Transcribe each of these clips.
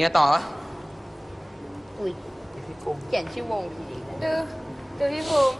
เฮียต่อวะอุ้ยพี่กุ้งเขียนชื่อวงผิดอีกแล้วดูดูพี่ภูมิ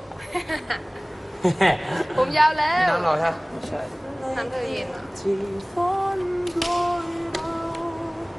ผมยาวแล้พี่วน้ำรอใช่ปะใช่น้ำเธอเย็นอะ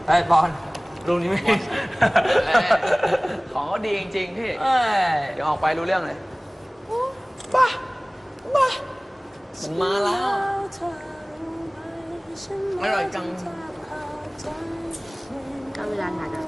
ไอ้ยบอลรูปนี้ไม่เอ้ยของก็ดีจริงๆพี่เอ้ยเดี๋ยวออกไปรู้เรื่องเลยบ้าบ้ามันมาแล้ว อร่อยจังก็ เวลาถ่ายนะ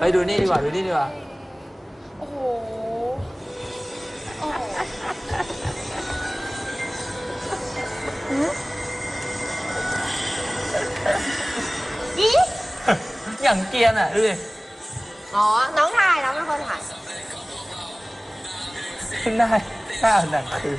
ไปดูนี่ดีกว่าดูนี่ดีกว่า โอ้โหอย่างเกรียนอะดูดิอ๋อ น้องถ่ายน้องเป็นคนถ่ายขึ้นได้หน้าหนังคืน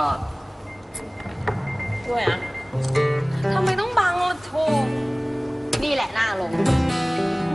ก็ช่วยนะทำไมต้องบังล่ะโถนี่แหละหน้าลง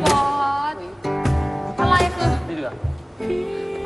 บอส อะไรคือนี่ดีกว่า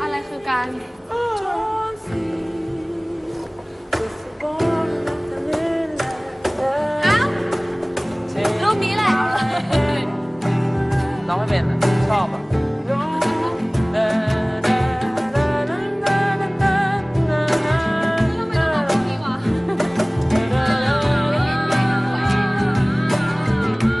อะไรคือการ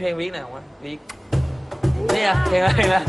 เพลงวิกไหนของมันวิกนี่อะเพลงอะไรนะ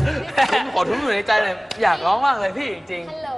ผมขอทุนอยู่ในใจเลยอยากร้องมากเลยพี่จริงฮัลโหล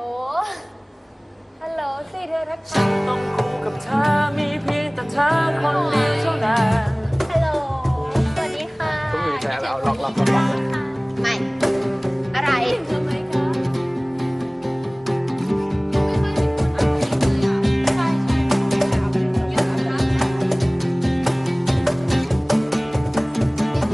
ฮัลโหลสิเธอรักๆฉันต้องคู่กับเธอมีเพียงแต่เธอคนเดียวเท่านั้นฮัลโหล สวัสดีค่ะทุนอยู่ในใจแล้วเอาล็อกล็อกล็อก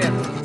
ไ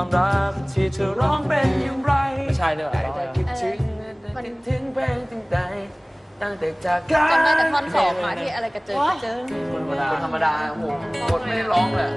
ความรักที่เธอร้องเป็นอย่างไรไม่ใช่ด้วยได้ได้คิดถึงคิดถึงเพลงตั้งแต่ตั้งแต่จากกันจำได้แต่ท่อนสองอะที่อะไรกระเจิงกระเจิงธรรมดาธรรมดาโอ้โหกดไม่ได้ร้องเลย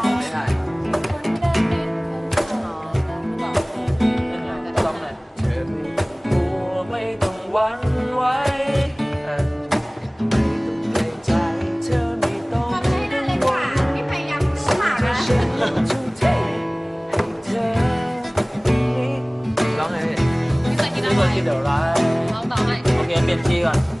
เคยกินไม่อะเคไรยกินเดี๋ยวร้ายลองต่อให้โอเคเปลี่ยนคีย์ก่อน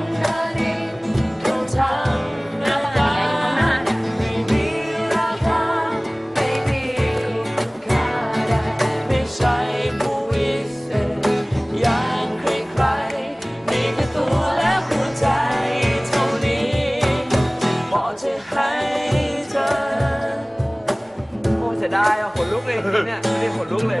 เลยเนี่ยนี่ขนลุกเลย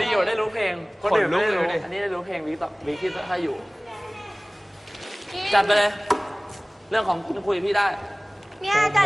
ดีอยู่ได้รู้เพลงคนอื่นไม่ได้รู้อันนี้ได้รู้เพลงวิกต่อวิกที่ถ้าอยู่ จัดไปเลย เรื่องของคุณคุยกับพี่ได้ เนี่ยจะ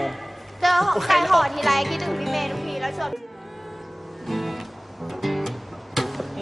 เจอใครห่อทีไรคิดถึงพี่เมย์ทุกทีแล้วชวน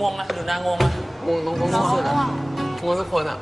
งงไหมหรือนางงงไหมงงตรงตรงนู้นสุดอะงงทุกคนอะ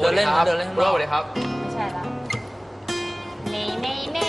เดินเล่นครับเดินเล่นข้างนสอกวัสดีครับไม่ใช่แล้วเน่เน่เน่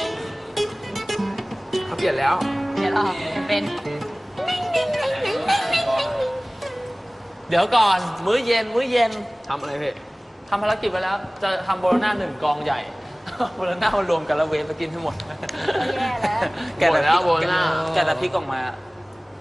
เขาเปลี่ยนแล้ว เดี๋ยวเราเป็นเดี๋ยวก่อน มื้อเย็น มื้อเย็นทำอะไรพี่ทำภารกิจไปแล้ว จะทำโบโลน่าหนึ่งกองใหญ่ โบโลน่ามารวมกันแล้วเวฟไปกินให้หมดแย่แล้ว แกะหมดแล้วพริกโบโลน่า แกะแต่พริกออกมา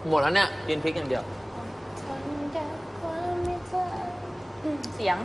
หมดแล้วเนี่ยกินพริกอย่างเดียว เสียง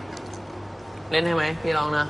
เล่นให้ไหมพี่ร้องนะ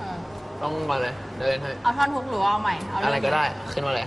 เออร้องมาเลยเดี๋ยวเล่นให้เอาท่อนฮุกหรือว่าเอาใหม่ เอาอะไรเงก็ได้ขึ้นมาเลย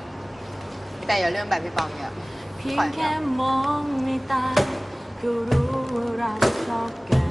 แต่อย่าเรื่องแบบพี่ปองเนี่ย เพียงแค่มองในตาก็รู้ว่าเราชอบกัน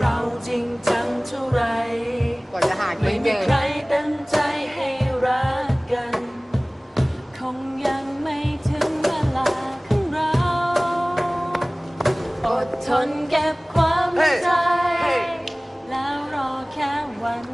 เราจริงจังเท่าไหรกว่าจะหาไม่กินเจมีอ ใครเต็มใจให้รักกัน คงยังไม่ถึงเวลาของเรา อดทนเก็บความในใจแล้วรอแค่วัน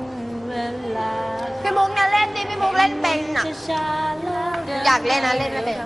เวลา พี่มุกเนี่ยเล่นดิพี่มุกเล่นเป็นอะจะช้าแล้วดิอยากเล่นนะเล่นไม่เป็น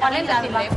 ตอนเล่นแต่ติดเล็บ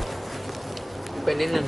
เป็นนิดนึง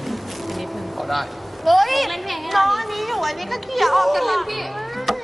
นิดนึงพอได้ เฮ้ยเล่นเพลงให้น้เราองอันนี้อยู่อันนี้ก็เขี่ยออกกันเลยพี่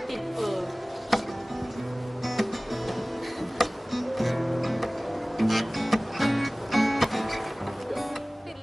ติดเออ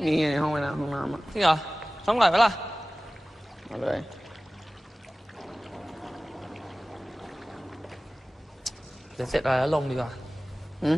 นี่ไงห้องน้ำห้องน้ำอะจริงเหรอต้องหน่อยไหมล่ะ มาเลย เดี๋ยวเสร็จอะไรแล้วลงดีกว่า หืม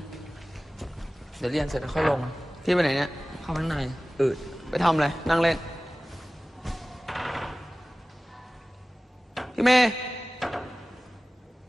เดี๋ยวเรียนเสร็จแล้วค่อยลง พี่ไปไหนเนี่ย เข้าข้างในอืดไปทำอะไร นั่งเล่น พี่เมย์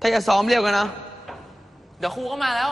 ถ้าจะซ้อมเรียกกันนะ เดี๋ยวครูก็มาแล้ว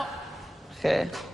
โอเคโ